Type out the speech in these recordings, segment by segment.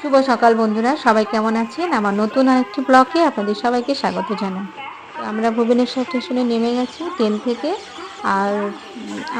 শুভ সকাল বন্ধুরা, সবাই কেমন আছেন? আমার নতুন আরেকটি ব্লকে আপনাদের সবাইকে স্বাগত জানাই। আমরা ভুবনেশ্বর স্টেশনে নেমে গেছি ট্রেন থেকে, আর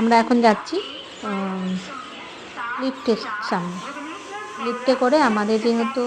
আমরা এখন যাচ্ছি লিফটের সামনে। লিফটে করে আমাদের যেহেতু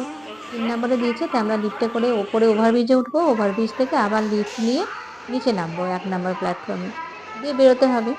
তিন নম্বরে দিয়েছে, তাই আমরা লিফটে করে ওপরে ওভারব্রিজে উঠবো। ওভারব্রিজ থেকে আবার লিফট নিয়ে নিচে নামবো এক নম্বর প্ল্যাটফর্মে। দিয়ে বেরোতে হবে।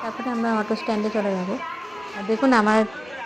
তারপরে আমরা অটো স্ট্যান্ডে চলে যাব। আর দেখুন, আমার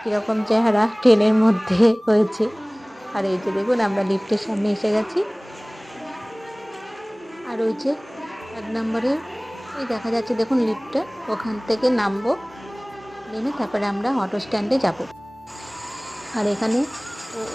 কীরকম চেহারা ট্রেনের মধ্যে হয়েছে। আর এই যে দেখুন, আমরা লিফটের সামনে এসে গেছি। আর ওই যে এক নম্বরে, এই দেখা যাচ্ছে, দেখুন লিফটটা, ওখান থেকে নামবো, নেমে তারপরে আমরা অটো স্ট্যান্ডে যাব। আর এখানে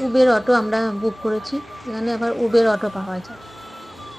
উবের অটো আমরা বুক করেছি, এখানে আবার উবের অটো পাওয়া যায়।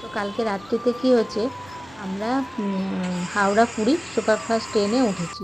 তো কালকে রাত্রিতে কি হয়েছে, আমরা হাওড়া পুরী সুপারফাস্ট ট্রেনে উঠেছি।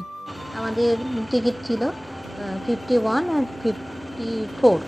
আমাদের টিকিট ছিল ফিফটি ওয়ান আর ফিফটি ফোর।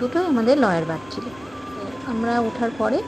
দুটোই আমাদের লয়ার বার ছিল। তো আমরা ওঠার পরে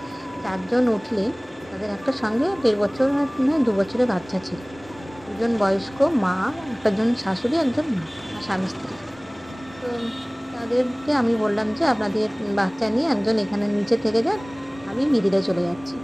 চারজন উঠলে তাদের একটা সঙ্গে দেড় বছর নয় দু বছরের বাচ্চা ছিল। দুজন বয়স্ক, মা, একজন শাশুড়ি, একজন মা আর স্বামী স্ত্রী। তো তাদেরকে আমি বললাম যে, আপনাদের বাচ্চা নিয়ে একজন এখানে নিচে থেকে যান, আমি মিডিলে চলে যাচ্ছি।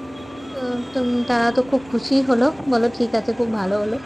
তো তারা তো খুব খুশি হলো। বলো ঠিক আছে, খুব ভালো হলো।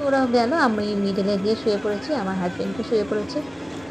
ওরাও গেল, আমি মিডিলে গিয়ে শুয়ে পড়েছি, আমার হাজব্যান্ডকে শুয়ে পড়েছে,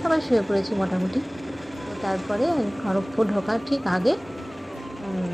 সবাই শুয়ে পড়েছি মোটামুটি। তারপরে খড়গপুর ঢোকার ঠিক আগে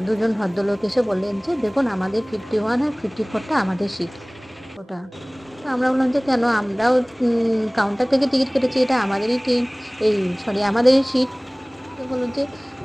দুজন ভদ্রলোক এসে বললেন যে, দেখুন, আমাদের ফিফটি ওয়ান আর ফিফটি ফোরটা আমাদের সিট ওটা। তো আমরা বললাম যে, কেন? আমরাও কাউন্টার থেকে টিকিট কেটেছি, এটা আমাদেরই ট্রেন এই সরি আমাদেরই সিট তো বলল যে,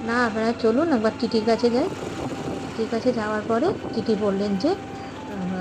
না, আপনারা চলুন, একবার টিটির কাছে যাই। টিটির কাছে যাওয়ার পরে টিটি বললেন যে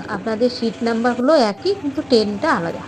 আপনাদের সিট নাম্বার হলো একই, কিন্তু ট্রেনটা আলাদা।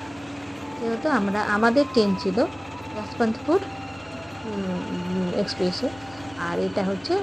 যেহেতু আমরা, আমাদের ট্রেন ছিল যশবন্তপুর এক্সপ্রেসে আর এটা হচ্ছে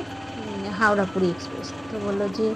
হাওড়াপুরি এক্সপ্রেস তো বলল যে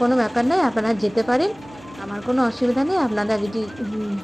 কোনো ব্যাপার নয় আপনারা যেতে পারেন, আমার কোনো অসুবিধা নেই, আপনারা যদি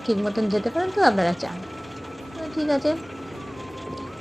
ঠিক মতন যেতে পারেন, তো আপনারা চান। তো ঠিক আছে।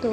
তো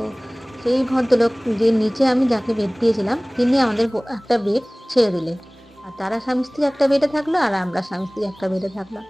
সেই ভদ্রলোক যে নিচে আমি যাকে বেড দিয়েছিলাম, তিনি আমাদের একটা বেড ছেড়ে দিলেন। আর তারা স্বামী স্ত্রী একটা বেডে থাকল আর আমরা স্বামী স্ত্রী একটা বেডে থাকলাম।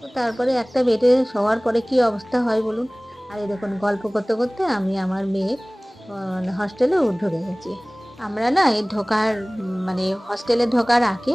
তো তারপরে একটা বেডে শোয়ার পরে কি অবস্থা হয় বলুন? আর এই দেখুন, গল্প করতে করতে আমি আমার মেয়ে হস্টেলে ঢুকে গেছি। আমরা না এই ঢোকার মানে হস্টেলে ঢোকার আগে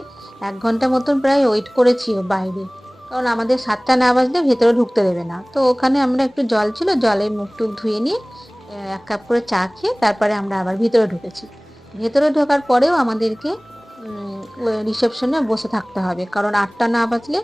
এক ঘণ্টা মতন প্রায় ওয়েট করেছি বাইরে। কারণ আমাদের সাতটা না বাজলে ভেতরে ঢুকতে দেবে না। তো ওখানে আমরা একটু জল ছিল, জলে মুখ টুক ধুয়ে নিয়ে এক কাপ করে চা খেয়ে তারপরে আমরা আবার ভিতরে ঢুকেছি। ভেতরে ঢোকার পরেও আমাদেরকে রিসেপশনে বসে থাকতে হবে। কারণ আটটা না বাজলে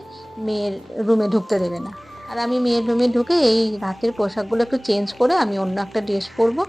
মেয়ের রুমে ঢুকতে দেবে না। আর আমি মেয়ের রুমে ঢুকে এই রাতের পোশাকগুলো একটু চেঞ্জ করে আমি অন্য একটা ড্রেস পরবো।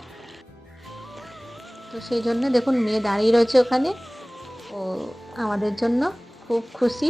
তো সেই জন্য দেখুন, মেয়ে দাঁড়িয়ে রয়েছে ওখানে। ও আমাদের জন্য খুব খুশি।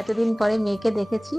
এতদিন পরে মেয়েকে দেখেছি।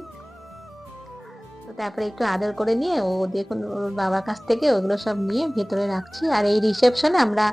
তো তারপরে একটু আদর করে নিয়ে ও দেখুন, ওর বাবার কাছ থেকে ওগুলো সব নিয়ে ভেতরে রাখছি। আর এই রিসেপশনে আমরা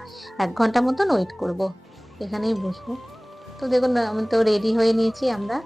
এক ঘণ্টা মতন ওয়েট করব। এখানেই বসবো। তো দেখুন, আমি তো রেডি হয়ে নিয়েছি আমরা।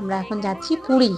আমরা এখন যাচ্ছি পুরী।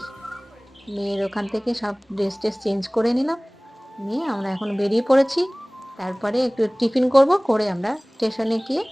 মেয়ের ওখান থেকে সব ড্রেস ট্রেস চেঞ্জ করে নিলাম। নিয়ে আমরা এখন বেরিয়ে পড়েছি। তারপরে একটু টিফিন করব, করে আমরা স্টেশনে গিয়ে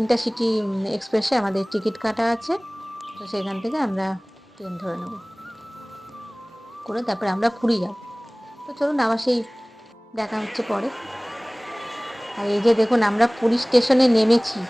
ইন্টারসিটি এক্সপ্রেসে আমাদের টিকিট কাটা আছে। তো সেখান থেকে আমরা ট্রেন ধরে নেব। করে তারপরে আমরা পুরী যাব। তো চলুন, আবার সেই দেখা হচ্ছে পরে। আর এই যে দেখুন, আমরা পুরী স্টেশনে নেমেছি।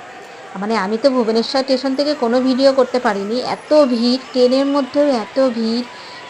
মানে আমি তো ভুবনেশ্বর স্টেশন থেকে কোনো ভিডিও করতে পারিনি। এত ভিড়, ট্রেনের মধ্যেও এত ভিড়।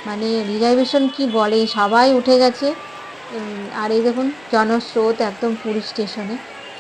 মানে রিজার্ভেশন কি বলে? সবাই উঠে গেছে। আর এই দেখুন, জনস্রোত একদম পুরী স্টেশনে।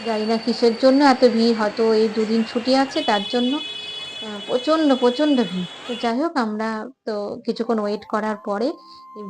জানি না কিসের জন্য এত ভিড়, হয়তো এই দুদিন ছুটি আছে তার জন্য। প্রচণ্ড প্রচণ্ড ভিড়। তো যাই হোক, আমরা তো কিছুক্ষণ ওয়েট করার পরে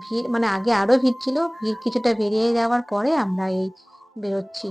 ভিড় মানে আগে আরও ভিড় ছিল, ভিড় কিছুটা বেরিয়ে যাওয়ার পরে আমরা এই বেরোচ্ছি।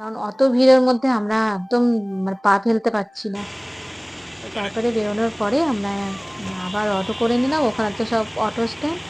কারণ অত ভিড়ের মধ্যে আমরা একদম মানে পা ফেলতে পারছি না। তারপরে বেরোনোর পরে আমরা আবার অটো করে নিলাম। ওখানে তো সব অটো স্ট্যান্ড।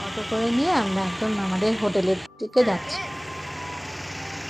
অটো করে নিয়ে আমরা একদম আমাদের হোটেলের দিকে যাচ্ছি।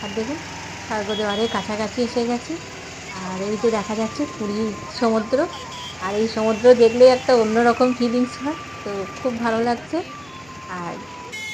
আর দেখুন স্বর্গদ্বারের কাছাকাছি এসে গেছি। আর এই যে দেখা যাচ্ছে পুরী সমুদ্র। আর এই সমুদ্র দেখলে একটা অন্যরকম ফিলিংস হয়। তো খুব ভালো লাগছে। আর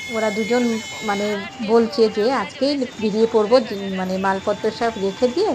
ওরা দুজন মানে বলছে যে আজকেই বেরিয়ে পড়ব মানে মালপত্র সব রেখে দিয়ে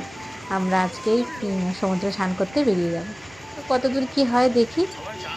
আমরা আজকেই সমুদ্রে স্নান করতে বেরিয়ে যাব। তো কতদূর কী হয় দেখি,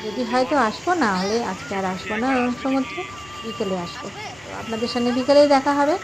যদি হয় তো আসব, না হলে আজকে আর আসব না সমুদ্রে, বিকেলে আসব। তো আপনাদের সঙ্গে বিকেলেই দেখা হবে।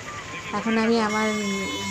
এখন আমি আমার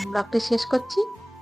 ব্লগটি শেষ করছি।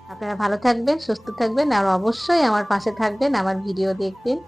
আপনারা ভালো থাকবেন, সুস্থ থাকবেন, আর অবশ্যই আমার পাশে থাকবেন, আমার ভিডিও দেখবেন।